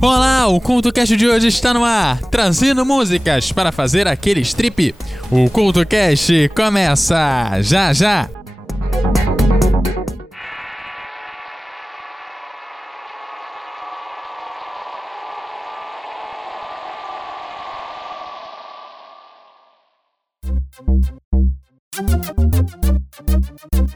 Olá, o CultoCast de hoje está no ar, trazendo músicas para fazer aquele strip. O CultoCast começa já já!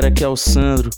Galera, aqui é o Sandro.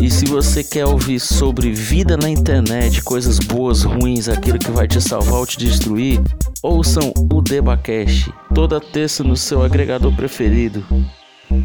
E se você quer ouvir sobre vida na internet, coisas boas, ruins, aquilo que vai te salvar ou te destruir, ouçam o Debacast, toda terça no seu agregador preferido.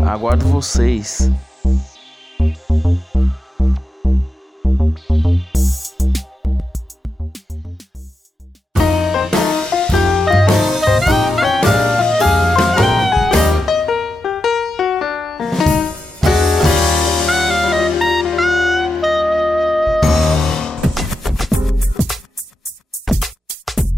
Aguardo vocês.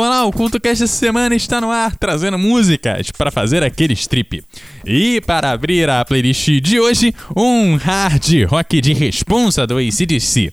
Olá, o CultoCast essa semana está no ar, trazendo músicas para fazer aquele strip. E para abrir a playlist de hoje, um hard rock de responsa do ACDC.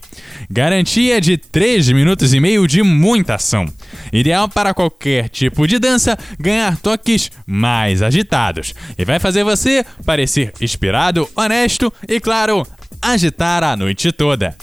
Garantia de 3 minutos e meio de muita ação. Ideal para qualquer tipo de dança ganhar toques mais agitados. E vai fazer você parecer inspirado, honesto e, claro, agitar a noite toda.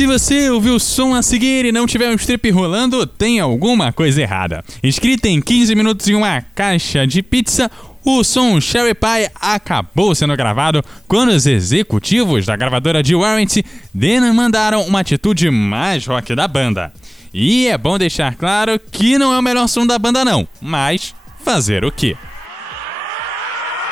Se você ouviu o som a seguir e não tiver um strip rolando, tem alguma coisa errada. Escrita em 15 minutos em uma caixa de pizza, o som Cherry Pie acabou sendo gravado quando os executivos da gravadora de Warrant demandaram uma atitude mais rock da banda. E é bom deixar claro que não é o melhor som da banda não, mas fazer o quê?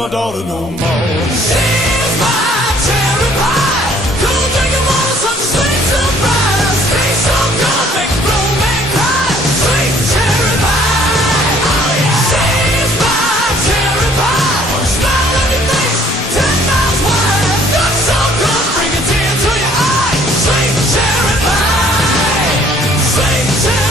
my daughter no more.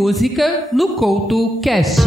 música no Couto Cast.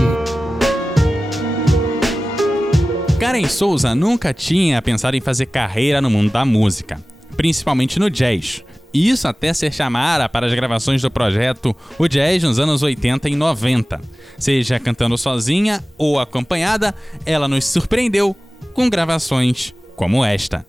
Karen Souza nunca tinha pensado em fazer carreira no mundo da música, principalmente no jazz. Isso até ser chamada para as gravações do projeto O Jazz nos anos 80 e 90. Seja cantando sozinha ou acompanhada, ela nos surpreendeu com gravações como esta.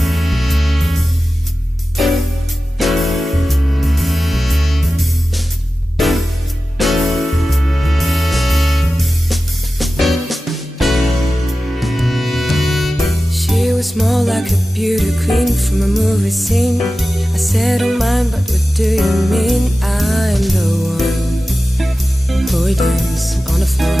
every scene. I said oh, don't mind, but what do you mean? I'm the one who we dance on the floor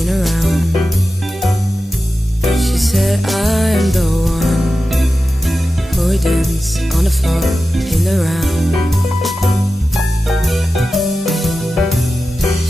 in a round. She said I'm the one who we dance on the floor in a round.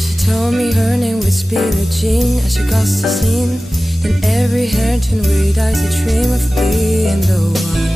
She told me her name was Billie Jean, as she got the scene. And every hair turned red eyes, a dream of being the one.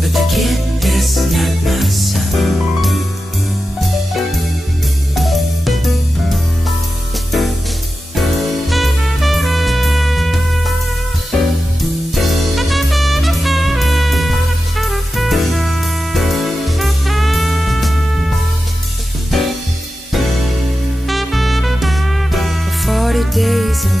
50s and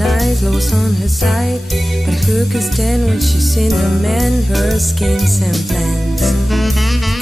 49s, Lois on her side. But who could stand when she's seen the man, her schemes and plans?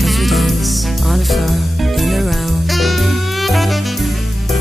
Cause we dance on the floor in the round.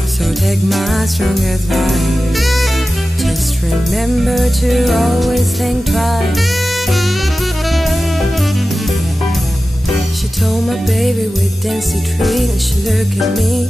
So take my strong advice. Just remember to always think twice. My baby with Dancy treat and she looked at me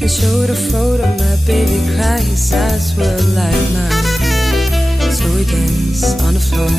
and showed a photo. My baby cried, his eyes were like mine. So we danced on the floor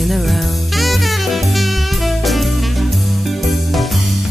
in a round.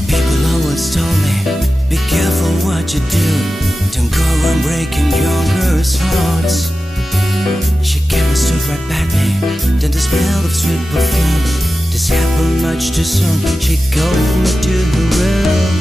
People always told me, be careful what you do. Don't go around breaking young girls' hearts. She came and stood right by me. Then the smell of sweet perfume. This happened much soon. She called me to her room.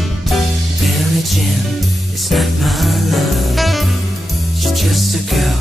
Billie Jean, it's not my love. She's just a girl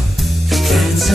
who claims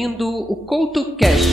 ouvindo o CoutoCast.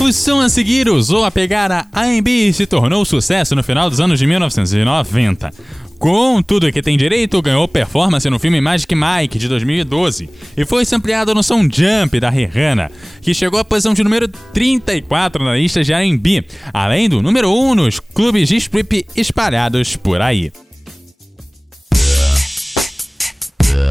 O som a seguir usou a pegada R&B e se tornou sucesso no final dos anos de 1990. Com tudo que tem direito, ganhou performance no filme Magic Mike de 2012 e foi sampleado no som Jump da Rihanna, que chegou à posição de número 34 na lista de R&B, além do número 1 nos clubes de strip espalhados por aí.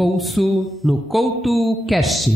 Pulso no Couto cash.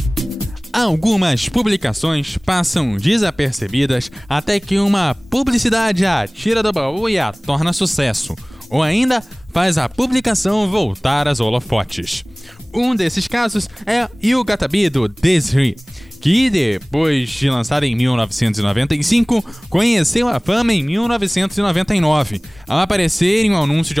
Algumas publicações passam desapercebidas até que uma publicidade a tira do baú e a torna sucesso, ou ainda faz a publicação voltar às holofotes. Um desses casos é Yugatabi do Desri, que depois de lançado em 1995, conheceu a fama em 1999, ao aparecer em um anúncio de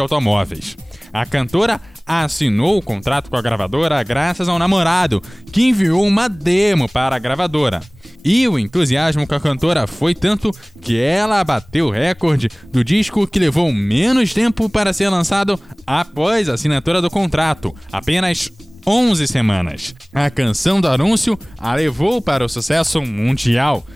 automóveis. A cantora assinou o contrato com a gravadora graças ao namorado, que enviou uma demo para a gravadora. E o entusiasmo com a cantora foi tanto que ela bateu o recorde do disco que levou menos tempo para ser lançado após a assinatura do contrato, apenas 11 semanas. A canção do anúncio a levou para o sucesso mundial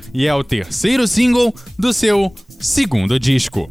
e é o terceiro single do seu segundo disco.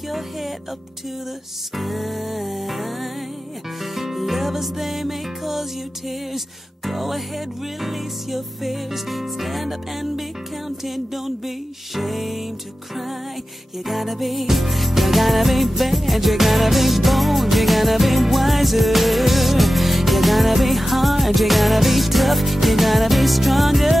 tough, you gotta be stronger.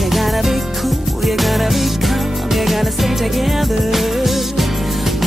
You gotta be cool, you gotta be calm, you gotta stay together.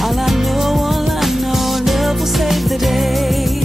All I know, all I know, love will save the day.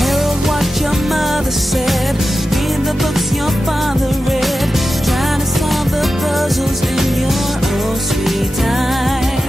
Harold, what your mother said, read the books your father read, trying to solve the puzzles in your own sweet time.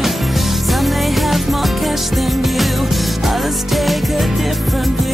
Some may have more cash than you, others take a different view.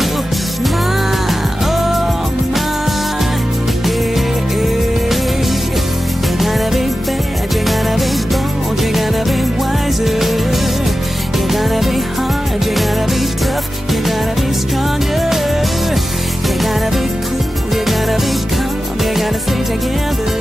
together.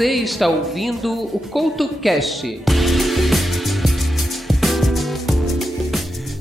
Você está ouvindo o CoutoCast.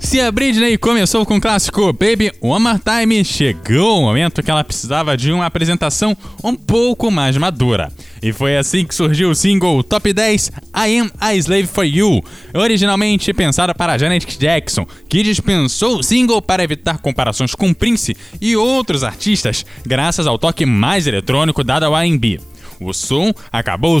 Se a Britney começou com o clássico Baby One More Time, chegou o momento que ela precisava de uma apresentação um pouco mais madura. E foi assim que surgiu o single Top 10 I Am a Slave for You, originalmente pensado para Janet Jackson, que dispensou o single para evitar comparações com Prince e outros artistas, graças ao toque mais eletrônico dado ao R&B. O som acabou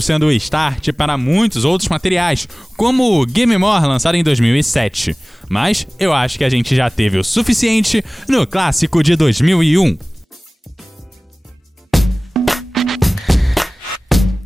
sendo o start para muitos outros materiais, como o Game More lançado em 2007. Mas eu acho que a gente já teve o suficiente no clássico de 2001.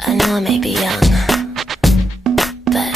I know I may be young, but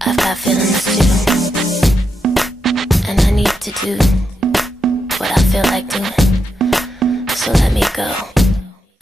I've got feelings too. And I need to do what I feel like doing. So let me go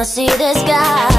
When I see this guy.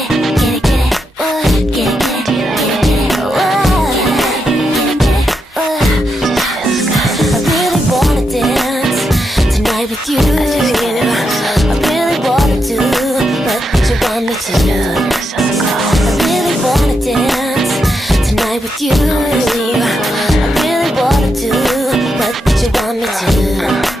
Yeah.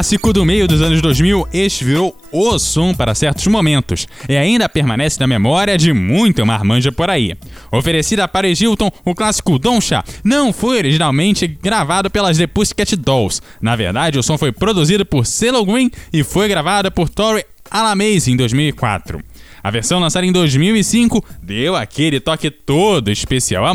Clássico do meio dos anos 2000, este virou o som para certos momentos e ainda permanece na memória de muito marmanja por aí. Oferecida a Paris Hilton, o clássico Doncha não foi originalmente gravado pelas The Pussycat Dolls. Na verdade, o som foi produzido por CeeLo Green e foi gravado por Tori Alamaze em 2004. A versão lançada em 2005 deu aquele toque todo especial à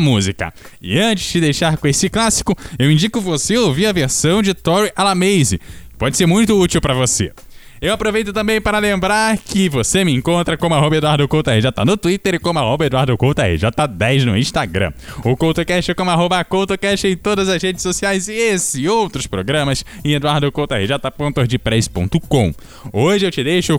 música. E antes de deixar com esse clássico, eu indico você ouvir a versão de Tori Alamaze. Pode ser muito útil para você. Eu aproveito também para lembrar que você me encontra como arroba Eduardo Couto RJ no Twitter e como arroba Eduardo Couto RJ10 no Instagram. O CoutoCast é como arroba CoutoCast em todas as redes sociais e esse e outros programas em eduardocoutorj.ordpress.com. Hoje eu te deixo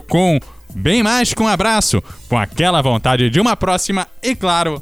com bem mais que um abraço, com aquela vontade de uma próxima e, claro,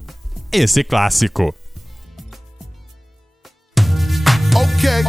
esse clássico. Okay.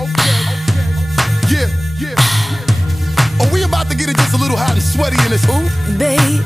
About to get it just a little hot and sweaty in this hoop? Baby,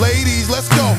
Ladies, let's go.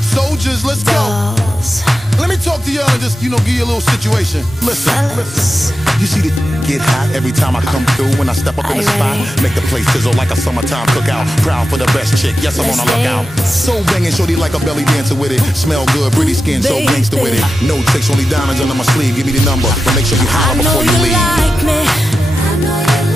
Soldiers, let's go. dolls, Let me talk to y'all and just, you know, give you a little situation. Listen, fellas. you see the get hot every time I come through when I step up in the spot. Make the place sizzle like a summertime cookout. Proud for the best chick, yes, I'm Let's on the lookout. dance. So banging, shorty like a belly dancer with it. Smell good, pretty skin, so Baby. gangster with it. No tricks, only diamonds under my sleeve. Give me the number, but make sure you I holler before you you leave. like me. I know you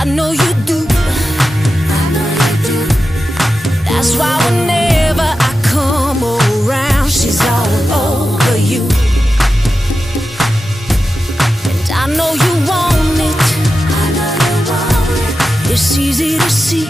I know you do. That's why whenever I come around, she's all over you. And I know you want it. It's easy to see.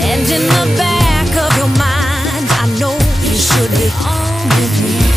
And in the back of your mind, I know you should be on with me.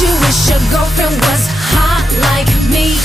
You wish your girlfriend was hot like me?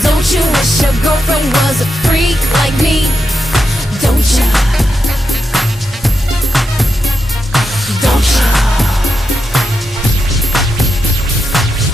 Don't you wish your girlfriend was a freak like me? Don't you? Don't you?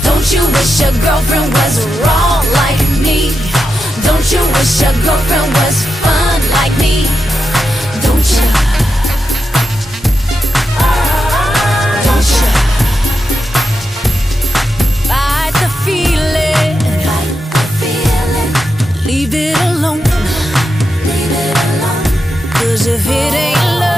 Don't you wish your girlfriend was raw like me? Don't you wish your girlfriend was fun like me? Don't you?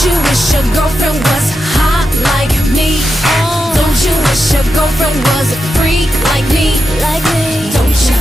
Don't you wish your girlfriend was hot like me? Oh. Don't you wish your girlfriend was a freak like me? Like me. Don't you?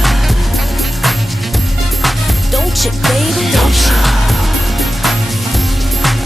Don't you, baby? Don't you?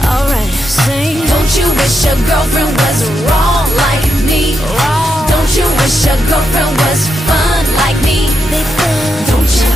Alright, sing. Don't you wish your girlfriend was raw like me? Raw. Don't you wish your girlfriend was fun like me? They fun. Don't you?